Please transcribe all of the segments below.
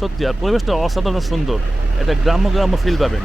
সত্যি, আর পরিবেশটা অসাধারণ সুন্দর। এটা গ্রাম্য গ্রাম্য ফিল পাবেন।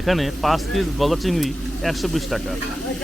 এখানে পাঁচ পিস গলা চিংড়ি একশো বিশ টাকা।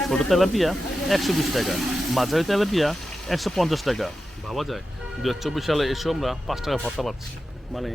ছোটো তেলাপিয়া একশো বিশ টাকা। মাঝারি তেলাপিয়া একশো পঞ্চাশ টাকা। ভাবা যায় দু হাজার চব্বিশ সালে এসেও আমরা পাঁচ টাকা ভর্তা পাচ্ছি। মানে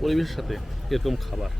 পরিবেশের সাথে এরকম খাবার।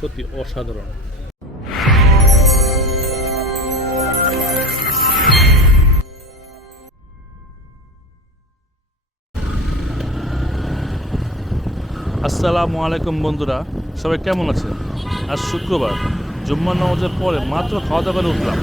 সত্যি অসাধারণ। আসসালামু আলাইকুম বন্ধুরা, সবাই কেমন আছে আজ শুক্রবার জুম্মা নামাজের পরে মাত্র খাওয়া দাওয়া করে উঠলাম।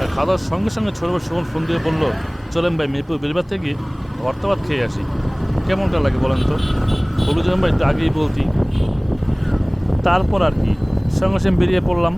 আর খাওয়া দাওয়ার সঙ্গে সঙ্গে ছোটবার সুমন ফোন দিয়ে বলল, চলেন ভাই, মিরপুর বেলবার থেকে ভর্তাবাদ খেয়ে আসি। কেমনটা লাগে বলেন তো? যেমন ভাই তো আগেই বলতি। তারপর আর কি, সঙ্গে সঙ্গে বেরিয়ে পড়লাম।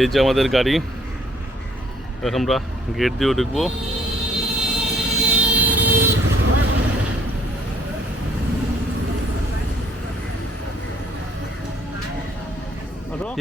এই যে আমাদের গাড়ি। এখন আমরা গেট দিয়ে ঢুকবো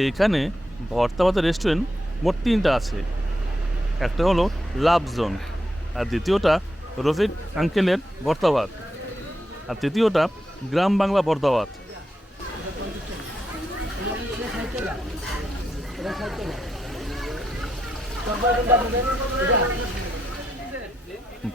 এইখানে ভর্তাবাতের রেস্টুরেন্ট মোট তিনটা আছে। একটা হলো লাভ জোন আর দ্বিতীয়টা রফিক আঙ্কেলের ভর্তাবাদ আর তৃতীয়টা গ্রাম বাংলা ভর্তাবাদ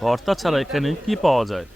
ভর্তা ছাড়া এখানে কি পাওয়া যায়?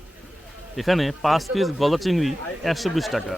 এখানে পাঁচ পিস গলা চিংড়ি একশো বিশ টাকা,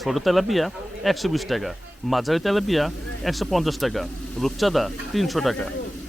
ছোটো তেলাপিয়া একশো বিশ টাকা, মাঝারি তেলাপিয়া একশো পঞ্চাশ টাকা, রূপচাঁদা তিনশো টাকা,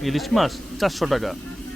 ইলিশ মাছ চারশো টাকা,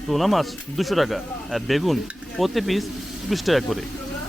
টুনা মাছ দুশো টাকা আর বেগুন প্রতি পিস বিশ টাকা করে।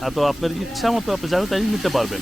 আর তো আপনার ইচ্ছা মতো আপনি যাবেন তাই নিতে পারবেন।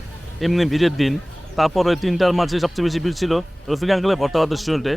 এমনি ভিড়ের দিন। তারপরে তিনটার মাঝে সবচেয়ে বেশি ভিড় ছিল রফিক আঙ্কেলের ভর্তাবাদ রেস্টুরেন্টে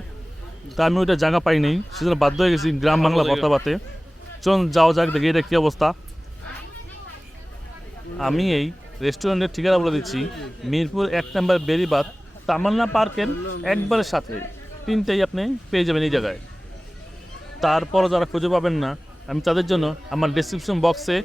তা আমি ওইটা জায়গা পাইনি সেজন্য বাধ্য হয়ে গেছি গ্রাম বাংলা ভর্তাবাতে চলুন যাও যাক দেখি এটা কী অবস্থা। আমি এই রেস্টুরেন্টের ঠিকানা বলে দিচ্ছি মিরপুর এক নম্বর বেরিবাদ তামান্না পার্কের একবারের সাথে। তিনটেই আপনি পেয়ে যাবেন এই জায়গায়। তারপরও যারা খুঁজে পাবেন না আমি তাদের জন্য আমার ডিসক্রিপশন বক্সে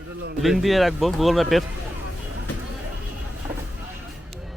লিঙ্ক দিয়ে রাখব গুগল ম্যাপের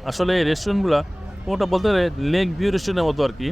আসলে এই রেস্টুরেন্টগুলো কোনোটা বলতে গেলে লেক ভিউ রেস্টুরেন্টের মতো আর কি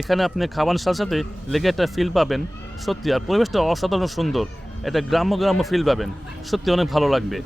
এখানে আপনি খাবারের সাথে সাথে লেগে একটা ফিল পাবেন, সত্যি। আর পরিবেশটা অসাধারণ সুন্দর। এটা গ্রাম্য গ্রাম্য ফিল পাবেন। সত্যি অনেক ভালো লাগবে।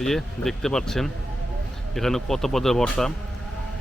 এই যে দেখতে পাচ্ছেন, এখানে কত পদের ভর্তা?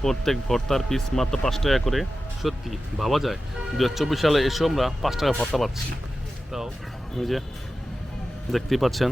প্রত্যেক ভর্তার পিস মাত্র পাঁচ টাকা করে। সত্যি, ভাবা যায়? দু হাজার চব্বিশ সালে এসেও আমরা পাঁচ টাকা ভর্তা পাচ্ছি। তাও, এই যে দেখতেই পাচ্ছেন,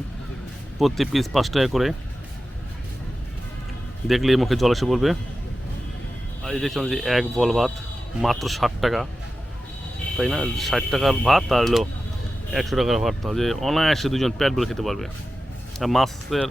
প্রতি পিস পাঁচ টাকা করে। দেখলেই মুখে জল এসে পড়বে। আর এই দেখছেন যে এক বল ভাত, মাত্র ষাট টাকা। তাই না? ষাট টাকার ভাত আর হলো একশো টাকার ভাত যে অনায়াসে দুজন পেট ভরে খেতে পারবে। আর মাছের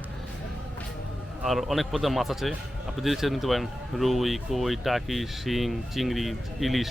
আর অনেক পদের মাছ আছে। আপনি যদি ইচ্ছে নিতে পারেন, রুই, কই, টাকি, শিং, চিংড়ি, ইলিশ,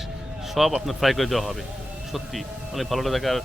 সব আপনার ফ্রাই করে দেওয়া হবে। সত্যি, অনেক ভালো লাগে। আর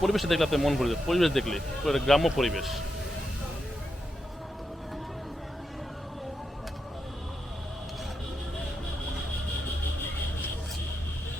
পরিবেশে দেখলে আপনার মন ভরে যাবে পরিবেশ দেখলে গ্রাম্য পরিবেশ।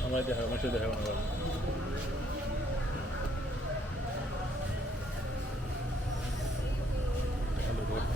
আমার দেখা দেখা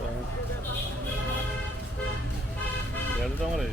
হবে আলু ভর্তা গেল তো আমারে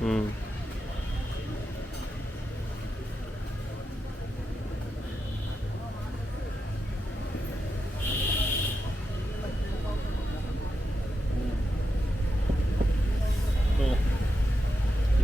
হুম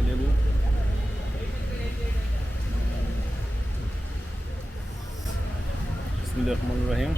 লেবু বিসমিল্লাহ রহমান রাহিম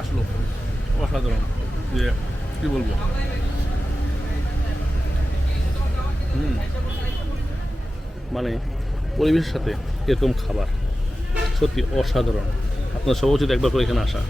আসলো অসাধারণ যে কি বলব হুম মানে পরিবেশের সাথে এরকম খাবার সত্যি অসাধারণ। আপনার সব উচিত একবার করে এখানে আসা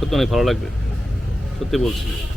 সত্যি অনেক ভালো লাগবে। সত্যি বলছি।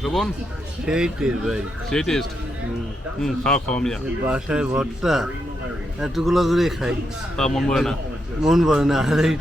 শোভন? সেই টের ভাই। সেই টেস্ট হুম। মিয়া। বাসায় ভর্তা এতগুলো করে খাই। তা মন ভরে না। মন ভরে না। আর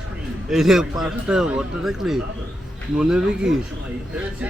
মনে হবে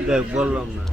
দেখ, বললাম না।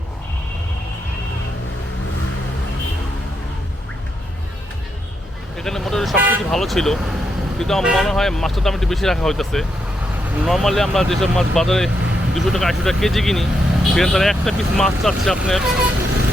এখানে মোটামুটি সব কিছু ভালো ছিল, কিন্তু আমার মনে হয় মাছটা দাম একটু বেশি রাখা হইতেছে। নর্মালি আমরা যেসব মাছ বাজারে দুশো টাকা, আশি টাকা কেজি কিনি, সেখানে তারা একটা পিস মাছ চাচ্ছে আপনার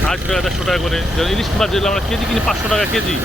আড়াইশো টাকা, দেড়শো টাকা করে। যেমন ইলিশ মাছ যেগুলো আমরা কেজি কিনি, পাঁচশো টাকা কেজি।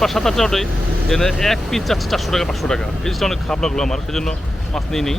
পাঁচ সাত আটটা ওটাই। এখানে এক পিস চাচ্ছে চারশো টাকা, পাঁচশো টাকা। এই জিনিসটা অনেক খারাপ লাগল আমার সেই জন্য মাছ নিয়ে নিই।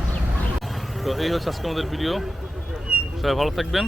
তো এই হচ্ছে আজকে আমাদের ভিডিও সবাই ভালো থাকবেন।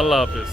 আল্লাহ হাফেজ।